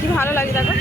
কি ভালো লাগছে দেখো।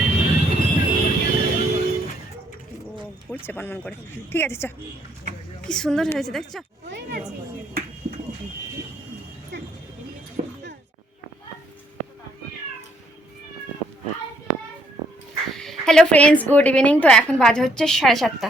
ও পনমন করে। ঠিক আছে, চ। কি সুন্দর হয়েছে দেখছ হ্যালো ফ্রেন্ডস গুড ইভিনিং তো এখন বাজে হচ্ছে সাড়ে সাতটা।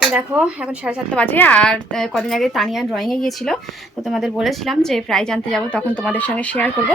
তো দেখো, এখন সাড়ে সাতটা বাজে, আর কদিন আগে তানিয়া ড্রয়িংয়ে গিয়েছিল। তো তোমাদের বলেছিলাম যে প্রাইজ আনতে যাব, তখন তোমাদের সঙ্গে শেয়ার করব।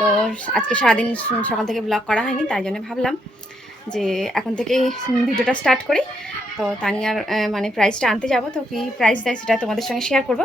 তো আজকে সারাদিন সকাল থেকে ব্লগ করা হয়নি, তাই জন্য ভাবলাম যে এখন থেকেই ভিডিওটা স্টার্ট করি। তো তানিয়ার মানে প্রাইজটা আনতে যাব, তো কী প্রাইজ দেয় সেটা তোমাদের সঙ্গে শেয়ার করব।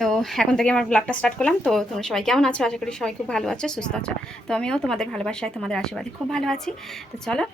তো এখন থেকে আমার ব্লগটা স্টার্ট করলাম। তো তোমরা সবাই কেমন আছো? আশা করি সবাই খুব ভালো আছো, সুস্থ আছো। তো আমিও তোমাদের ভালোবাসায়, তোমাদের আশীর্বাদে খুব ভালো আছি। তো চলো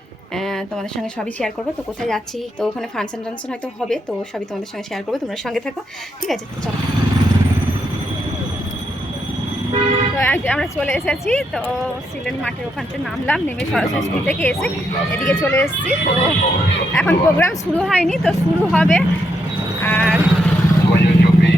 তোমাদের সঙ্গে সবই শেয়ার করব। তো কোথায় যাচ্ছি? তো ওখানে ফাংশন টাংশন হয়তো হবে, তো সবই তোমাদের সঙ্গে শেয়ার করব। তোমরা সঙ্গে থাকো, ঠিক আছে? চলো। তো আজ আমরা চলে এসেছি তো সিলেনি মাঠের ওখান থেকে নামলাম নেমে সরস্বতী স্কুল থেকে এসে এদিকে চলে এসেছি। তো এখন প্রোগ্রাম শুরু হয়নি তো শুরু হবে। আর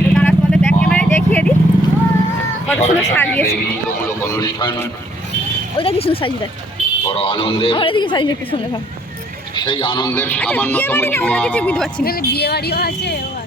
তো তারা তোমাদের ব্যাক ক্যামেরায় দেখিয়ে দিই। কত সুন্দর সাজিয়েছে। ওইটা কি সুন্দর সাজিয়ে দেয় আমার এদিকে সাজিয়ে কি সুন্দর সেই আনন্দের সামান্যতম ছোঁয়া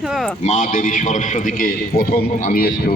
হ্যাঁ। মা দেবী সরস্বতীকে প্রথম আমি একটু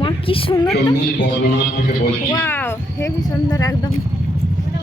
মা কি সুন্দর তো। ওয়াও হেভি সুন্দর একদম।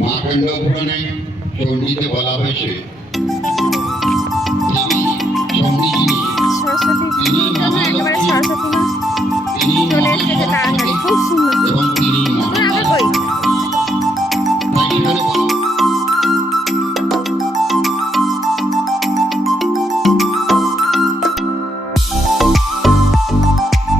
মা কেন্দ্র পুরাণে চণ্ডীতে বলা হয়েছে।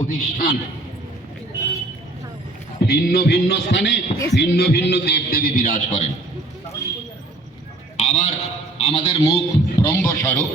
অধিষ্ঠান। ভিন্ন ভিন্ন স্থানে ভিন্ন ভিন্ন দেব দেবী বিরাজ করেন। আবার আমাদের মুখ ব্রহ্মস্বরূপ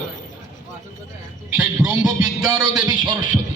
সেই ব্রহ্মবিদ্যারও দেবী সরস্বতী।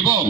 এবং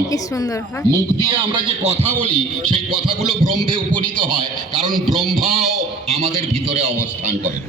হ্যাঁ? মুখ দিয়ে আমরা যে কথা বলি সেই কথাগুলো ব্রহ্মে উপনীত হয় কারণ ব্রহ্মাও আমাদের ভিতরে অবস্থান করেন।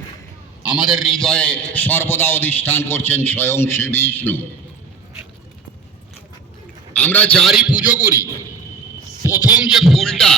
আমাদের হৃদয়ে সর্বদা অধিষ্ঠান করছেন স্বয়ং শ্রী বিষ্ণু। আমরা যারই পুজো করি, প্রথম যে ফুলটা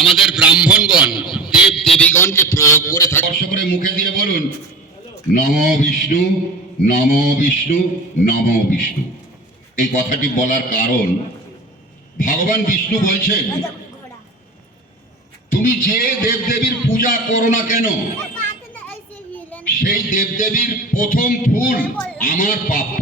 আমাদের ব্রাহ্মণগণ, দেব দেবীগণকে প্রয়োগ করে থাকে। করে মুখে দিয়ে বলুন, নম বিষ্ণু নম বিষ্ণু নম বিষ্ণু। এই কথাটি বলার কারণ, ভগবান বিষ্ণু বলছেন, তুমি যে দেবদেবীর পূজা করো না কেন, সেই দেবদেবীর প্রথম ফুল আমার প্রাপ্য।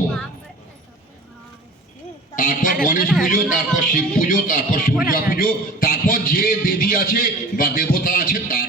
তারপর গণেশ পুজো তারপর শিব পুজো তারপর সূর্যা পুজো তারপর যে দেবী আছে বা দেবতা আছে তার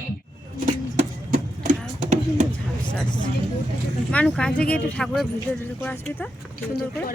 মানু কাজে গিয়ে একটু ঠাকুরের ভিডিও টিডিও করে আসবি তো? সুন্দর করে?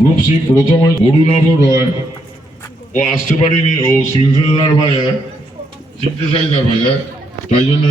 গ্রুপ সি প্রথম অরুণাভ রয়। ও আসতে পারেনি ও সিনথেসাইজার বাজার সিনথেসাইজার বাজার তাই জন্য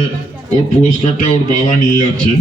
ওর পুরস্কারটা ওর বাবা নিয়ে যাচ্ছে।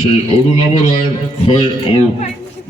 সেই অরুণাভ রায়ের হয়ে ওর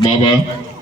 বাবা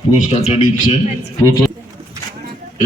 পুরস্কারটা নিচ্ছে। প্রথম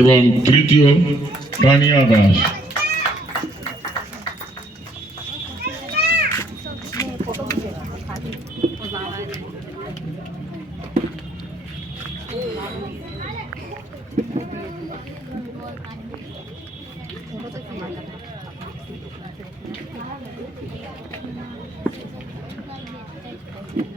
এবং তৃতীয় কানিয়া দাস।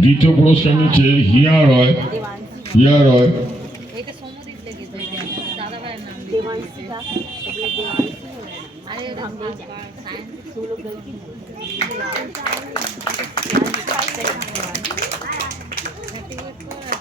দ্বিতীয় পুরস্কার নিচ্ছে হিয়া রয় হিয়া রয়।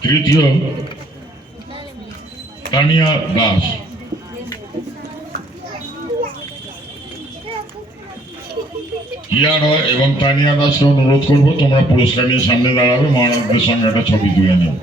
তৃতীয় তানিয়া দাস। রয় এবং তানিয়া দাসকে অনুরোধ করব, তোমরা পুরস্কার নিয়ে সামনে দাঁড়াবে মহারাজদের সঙ্গে একটা ছবি তুলে নেবে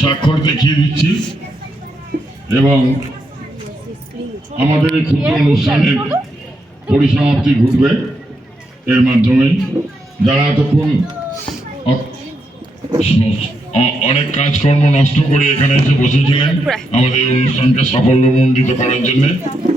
স্বাক্ষর দেখিয়ে দিচ্ছি। এবং আমাদের এই ক্ষুদ্র অনুষ্ঠানের পরিসমাপ্তি ঘটবে এর মাধ্যমে যারা এতক্ষণ অনেক কাজকর্ম নষ্ট করে এখানে এসে বসেছিলেন আমাদের এই অনুষ্ঠানকে সাফল্যমণ্ডিত করার জন্য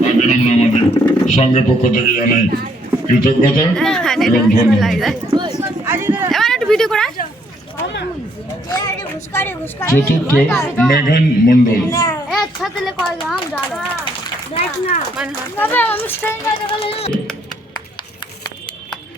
তাদের আমরা আমাদের সঙ্গে পক্ষ থেকে জানাই কৃতজ্ঞতা হ্যাঁ, এবং ধন্যবাদ। চতুর্থ মেঘান মন্ডল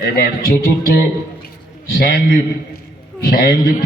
এবার চতুর্থ সায়নদীপ সায়নদীপ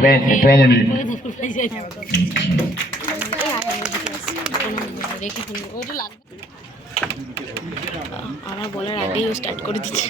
প্রামাণিক আমার বলার আগেই স্টার্ট করে দিচ্ছে।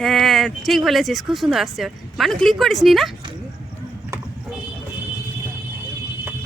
হ্যাঁ ঠিক বলেছিস, খুব সুন্দর আসছে। মানে ক্লিক করিস নি না?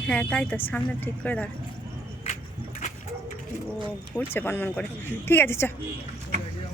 হ্যাঁ তাই তো, সামনে ঠিক করে দাঁড়া। ও ঘুরছে বনমন করে। ঠিক আছে, চ।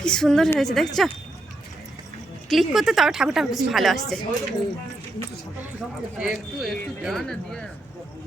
কি সুন্দর হয়েছে, দেখ, চ। ক্লিক করতে তবে ঠাকুরটা বেশ ভালো আসছে।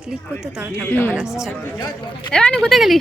ক্লিক করতে তবে ঠাকুরটা ভালো আসছে এবার কোথায় গেলি?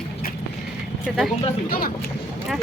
হ্যাঁ।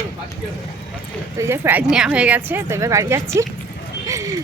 তো এই যে প্রাইজ নেওয়া হয়ে গেছে তো এবার বাড়ি যাচ্ছি।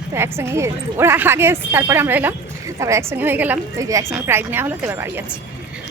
তো একসঙ্গে ওরা আগে তারপরে আমরা এলাম। তারপরে একসঙ্গে হয়ে গেলাম। তো এই যে একসঙ্গে প্রাইজ নেওয়া হলো তো এবার বাড়ি যাচ্ছি।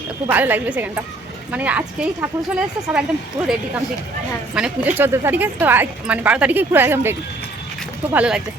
তো খুব ভালো লাগবে সেখানটা। মানে আজকেই ঠাকুর চলে এসছে সব একদম পুরো রেডি কমপ্লিট মানে পুজোর চোদ্দ তারিখে তো মানে বারো তারিখেই পুরো একদম রেডি খুব ভালো লাগছে।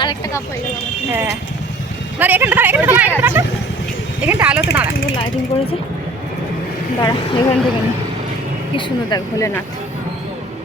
আর একটা কাপ হয়ে গেল হ্যাঁ। দাঁড়া এখানটা এখানটা দাঁড়া এখানটা আলোতে দাঁড়া। সুন্দর লাইটিং করেছে। দাঁড়া এখান থেকে নি। কি সুন্দর দেখ ভোলেনাথ।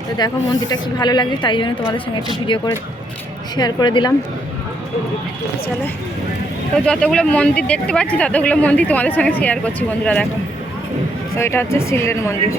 তো দেখো মন্দিরটা কি ভালো লাগছে তাই জন্য তোমাদের সঙ্গে একটু ভিডিও করে শেয়ার করে দিলাম। চলে। তো যতগুলো মন্দির দেখতে পাচ্ছি ততগুলো মন্দির তোমাদের সঙ্গে শেয়ার করছি বন্ধুরা দেখো। তো এটা হচ্ছে শিলের মন্দির।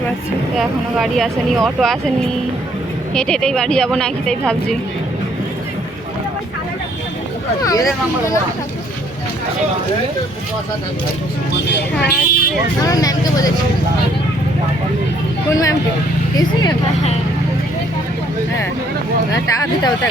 দেখতে পাচ্ছি তো এখনও গাড়ি আসেনি অটো আসেনি। হেঁটে হেঁটেই বাড়ি যাব নাকি তাই ভাবছি। আমার ম্যামকে বলেছি কোন ম্যামকে? টিউশন ম্যাম হ্যাঁ আর টাকা দিতে হবে তো।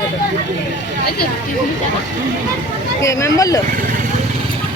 কে ম্যাম বলল?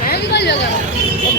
ম্যাম বলল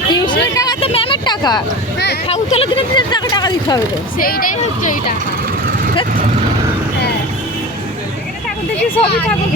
টিউশনের টাকা তো ম্যামের টাকা। হ্যাঁ। ঠাকুর তোলার দিনে টাকা টাকা দিতে হবে তো। সেইটাই হচ্ছে ওই টাকা। হ্যাঁ। ঠাকুর দেখি সবই ঠাকুর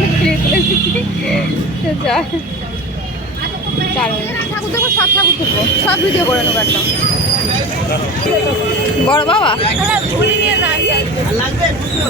ঠাকুর দেখব সব ঠাকুর দেখব। সব ভিডিও করে নেব একদম। বড় বাবা?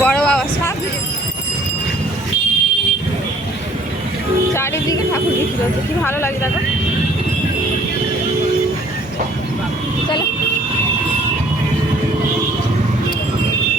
বড় বাবা সব চারিদিকে ঠাকুর বিক্রি হচ্ছে কি ভালো লাগে দেখো। চলো।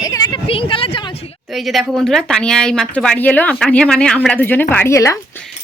এখানে একটা পিঙ্ক কালার জামা তো এই যে দেখো বন্ধুরা, তানিয়া এই মাত্র বাড়ি এলো। তানিয়া মানে আমরা দুজনে বাড়ি এলাম।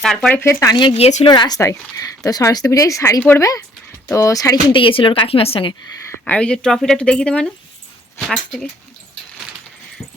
তারপরে ফের তানিয়া গিয়েছিল রাস্তায়। তো সরস্বতী পুজোয় শাড়ি পরবে। তো শাড়ি কিনতে গিয়েছিল ওর কাকিমার সঙ্গে। আর ওই যে ট্রফিটা একটু দেখিতে মানে কাছ থেকে।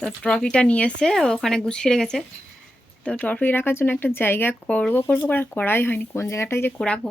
তো ট্রফিটা নিয়ে এসে ওখানে গুছিয়ে রেখেছে। তো ট্রফি রাখার জন্য একটা জায়গা করব করব করে করাই হয়নি। কোন জায়গাটায় যে করাবো।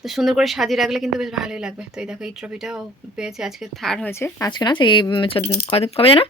তো সুন্দর করে সাজিয়ে রাখলে কিন্তু বেশ ভালোই লাগবে। তো এই দেখো, এই ট্রফিটাও পেয়েছে, আজকে থার্ড হয়েছে। আজকে না, সেই কবে কবে জানো?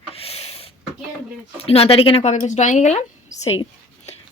ন তারিখে না কবে বেশ ড্রয়িংয়ে গেলাম, সেই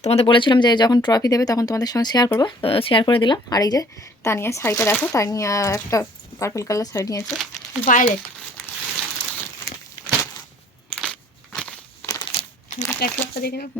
তোমাদের বলেছিলাম যে যখন ট্রফি দেবে তখন তোমাদের সঙ্গে শেয়ার করব। তো শেয়ার করে দিলাম। আর এই যে তানিয়া শাড়িটা দেখো, তানিয়া একটা পার্পল কালার শাড়ি নিয়েছে। ভায়োলেট ক্যাটলগটা দেখে নাও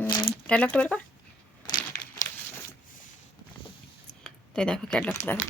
ক্যাটলগটা বের কর। তো দেখো ক্যাটলগটা দেখো।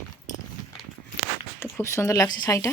তো খুব সুন্দর লাগছে শাড়িটা।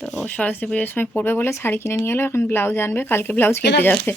তো সরস্বতী পুজোর সময় পরবে বলে শাড়ি কিনে নিয়ে এলো এখন ব্লাউজ আনবে কালকে ব্লাউজ কিনতে যাবে।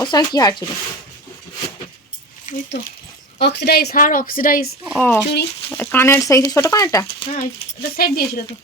ওর সঙ্গে কী হার চুড়ি? তো অক্সিডাইজ হার অক্সিডাইজ ও চুড়ি। কানের সেই ছোটো কানেরটা? হ্যাঁ সেট দিয়েছিল তো।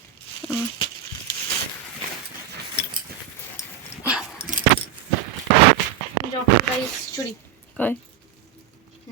চুড়ি কই?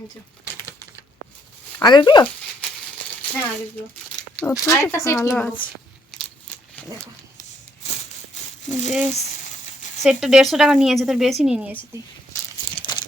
আচ্ছা। আগেরগুলো? হ্যাঁ আগেরগুলো। ও আরেকটা set ভালো আছে। দেখো। যে সেটটা দেড়শো টাকা নিয়েছে তোর বেশি নিয়ে নিয়েছি তুই।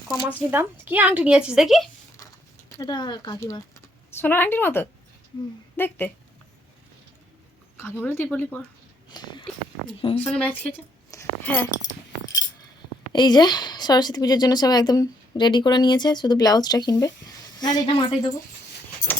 কমাস দাম? কি আংটি নিয়েছিস দেখি? এটা কাকিমা সোনার আংটির মতো? দেখতে। কাকে বলে তুই বলি পর। সঙ্গে ম্যাচ খেয়েছে? হ্যাঁ। এই যে সরস্বতী পুজোর জন্য সব একদম রেডি করে নিয়েছে শুধু ব্লাউজটা কিনবে। না এটা মাথায় দেবো।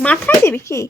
মাথায় দিবি কি?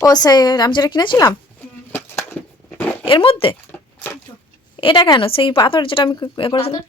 ও সেই আমি যেটা কিনেছিলাম এর মধ্যে? এটা কেন? সেই পাথর যেটা আমি করেছিলাম?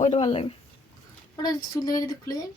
ওইটা ভালো লাগবে। ওটা চুল থেকে যদি খুলে যায়?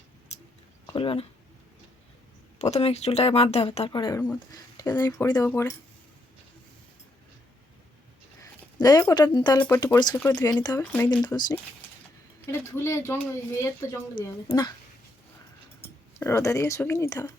খুলবে না। প্রথমে চুলটাকে বাঁধতে হবে তারপরে ওর মধ্যে। ঠিক আছে আমি পরিয়ে দেবো পরে। যাই হোক ওটা তাহলে একটু পরিষ্কার করে ধুয়ে নিতে হবে অনেকদিন ধুসনি এটা ধুলে জং এর তো জং লেগে যাবে। না। রোদে দিয়ে শুকিয়ে নিতে হবে।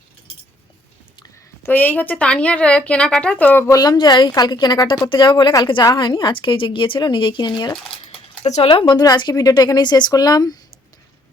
তো এই হচ্ছে তানিয়ার কেনাকাটা। তো বললাম যে কালকে কেনাকাটা করতে যাব বলে কালকে যাওয়া হয়নি। আজকে এই যে গিয়েছিল নিজেই কিনে নিয়ে এলো। তো চলো বন্ধুরা আজকে ভিডিওটা এখানেই শেষ করলাম।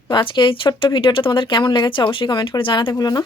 তো আজকে এই ছোট্ট ভিডিওটা তোমাদের কেমন লেগেছে অবশ্যই কমেন্ট করে জানাতে ভুলো না।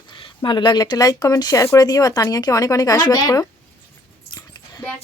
ভালো লাগলে একটা লাইক কমেন্ট শেয়ার করে দিও। আর তানিয়াকে অনেক অনেক আশীর্বাদ করো।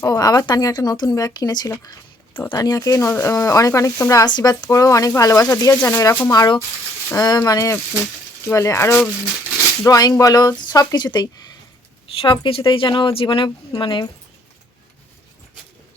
ও আবার তানিয়া একটা নতুন ব্যাগ কিনেছিল। তো তানিয়াকে অনেক অনেক তোমরা আশীর্বাদ করো অনেক ভালোবাসা দিও যেন এরকম আরও মানে কী বলে আরও ড্রয়িং বলো সব কিছুতেই সব কিছুতেই যেন জীবনে মানে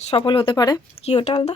সফল হতে পারে। কি ওটা আলাদা?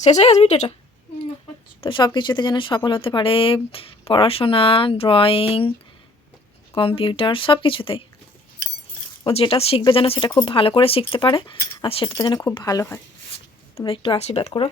শেষ হয়ে গেছে ভিডিওটা তো সব কিছুতে যেন সফল হতে পারে পড়াশোনা ড্রয়িং কম্পিউটার সব কিছুতেই ও যেটা শিখবে যেন সেটা খুব ভালো করে শিখতে পারে আর সেটাতে যেন খুব ভালো হয়। তোমরা একটু আশীর্বাদ করো।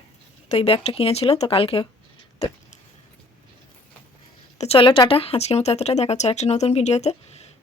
তো এই ব্যাগটা কিনেছিল তো কালকে তো তো চলো টাটা আজকের মতো এতটা। দেখা হচ্ছে একটা নতুন ভিডিওতে।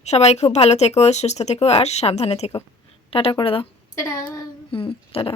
সবাই খুব ভালো থেকো সুস্থ থেকো আর সাবধানে থেকো। টাটা করে দাও। হুম টাটা।